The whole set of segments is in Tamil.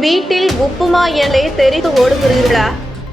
வீட்டில் உப்புமா இலையை தெரிந்து ஓடுகிறீர்களா?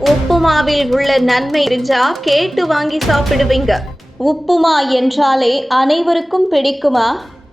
உப்புமாவில் உள்ள நன்மை இருந்தா கேட்டு வாங்கி சாப்பிடுவீங்க. உப்புமா என்றாலே அனைவருக்கும் பிடிக்குமா?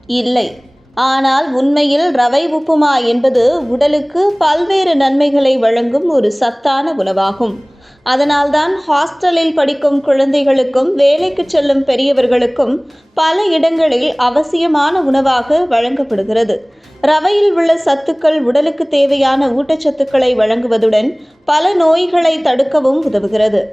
இல்லை. ஆனால் உண்மையில் ரவை உப்புமா என்பது உடலுக்கு பல்வேறு நன்மைகளை வழங்கும் ஒரு சத்தான உணவாகும். அதனால்தான் ஹாஸ்டலில் படிக்கும் குழந்தைகளுக்கும் வேலைக்கு செல்லும் பெரியவர்களுக்கும் பல இடங்களில் அவசியமான உணவாக வழங்கப்படுகிறது. ரவையில் உள்ள சத்துக்கள் உடலுக்கு தேவையான ஊட்டச்சத்துக்களை வழங்குவதுடன் பல நோய்களை தடுக்கவும் உதவுகிறது.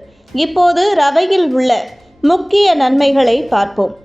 இப்போது ரவையில் உள்ள முக்கிய நன்மைகளை பார்ப்போம்.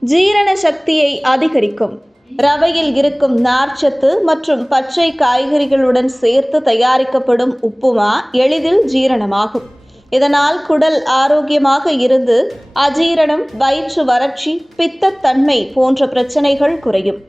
ஜீரண சக்தியை அதிகரிக்கும். ரவையில் இருக்கும் நார்ச்சத்து மற்றும் பச்சை காய்கறிகளுடன் சேர்த்து தயாரிக்கப்படும் உப்புமா எளிதில் ஜீரணமாகும். இதனால் குடல் ஆரோக்கியமாக இருந்து அஜீரணம் வயிற்று வறட்சி பித்தத்தன்மை போன்ற பிரச்சனைகள் குறையும்.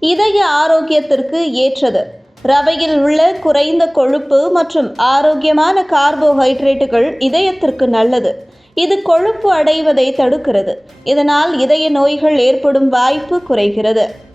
இதய ஆரோக்கியத்திற்கு ஏற்றது. ரவையில் உள்ள குறைந்த கொழுப்பு மற்றும் ஆரோக்கியமான கார்போஹைட்ரேட்டுகள் இதயத்திற்கு நல்லது. இது கொழுப்பு அடைவதை தடுக்கிறது. இதனால் இதய நோய்கள் ஏற்படும் வாய்ப்பு குறைகிறது.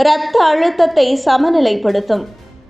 இரத்த அழுத்தத்தை சமநிலைப்படுத்தும்.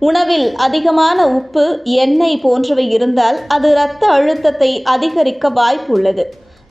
உணவில் அதிகமான உப்பு எண்ணெய் போன்றவை இருந்தால் அது இரத்த அழுத்தத்தை அதிகரிக்க வாய்ப்பு உள்ளது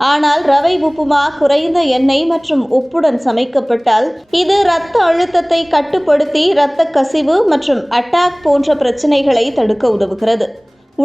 ஆனால் ரவை உப்புமா குறைந்த எண்ணெய் மற்றும் உப்புடன் சமைக்கப்பட்டால் இது இரத்த அழுத்தத்தை கட்டுப்படுத்தி இரத்த கசிவு மற்றும் அட்டாக் போன்ற பிரச்சனைகளை தடுக்க உதவுகிறது.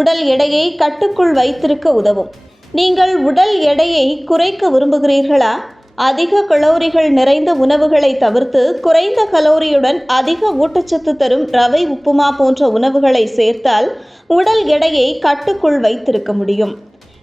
உடல் எடையை கட்டுக்குள் வைத்திருக்க உதவும். நீங்கள் உடல் எடையை குறைக்க விரும்புகிறீர்களா? அதிக கலோரிகள் நிறைந்த உணவுகளை தவிர்த்து குறைந்த கலோரியுடன் அதிக ஊட்டச்சத்து தரும் ரவை உப்புமா போன்ற உணவுகளை சேர்த்தால் உடல் எடையை கட்டுக்குள் வைத்திருக்க முடியும்.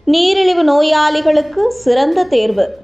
நீரிழிவு நோயாளிகளுக்கு சிறந்த தேர்வு.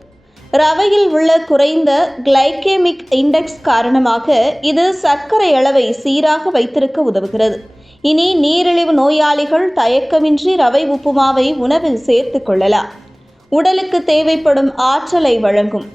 ரவையில் உள்ள குறைந்த கிளைகேமிக் இண்டெக்ஸ் காரணமாக இது சர்க்கரை அளவை சீராக வைத்திருக்க உதவுகிறது. இனி நீரிழிவு நோயாளிகள் தயக்கமின்றி ரவை உப்புமாவை உணவில் சேர்த்து கொள்ளலாம். உடலுக்கு தேவைப்படும் ஆற்றலை வழங்கும்.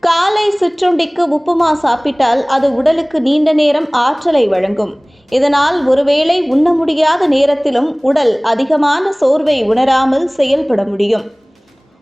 காலை சிற்றுண்டிக்கு உப்புமா சாப்பிட்டால் அது உடலுக்கு நீண்ட நேரம் ஆற்றலை வழங்கும். இதனால் ஒருவேளை உண்ண முடியாத நேரத்திலும் உடல் அதிகமான சோர்வை உணராமல் செயல்பட முடியும்.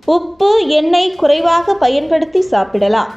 உப்பு எண்ணெய் குறைவாக பயன்படுத்தி சாப்பிடலாம்.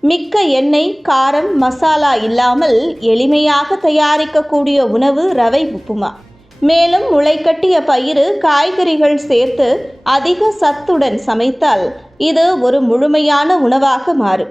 மிக்க எண்ணெய் காரம் மசாலா இல்லாமல் எளிமையாக தயாரிக்கக்கூடிய உணவு ரவை உப்புமா. மேலும் முளைக்கட்டிய பயிறு காய்கறிகள் சேர்த்து அதிக சத்துடன் சமைத்தால் இது ஒரு முழுமையான உணவாக மாறும்.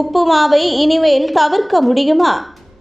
உப்புமாவை இனிமேல் தவிர்க்க முடியுமா?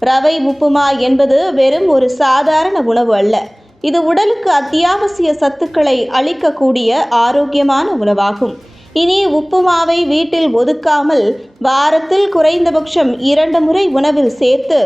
ரவை உப்புமா என்பது வெறும் ஒரு சாதாரண உணவு அல்ல. இது உடலுக்கு அத்தியாவசிய சத்துக்களை அளிக்கக்கூடிய ஆரோக்கியமான உணவாகும். இனி உப்புமாவை வீட்டில் ஒதுக்காமல் வாரத்தில் குறைந்தபட்சம் இரண்டு முறை உணவில் சேர்த்து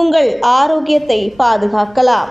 உங்கள் ஆரோக்கியத்தை பாதுகாக்கலாம்.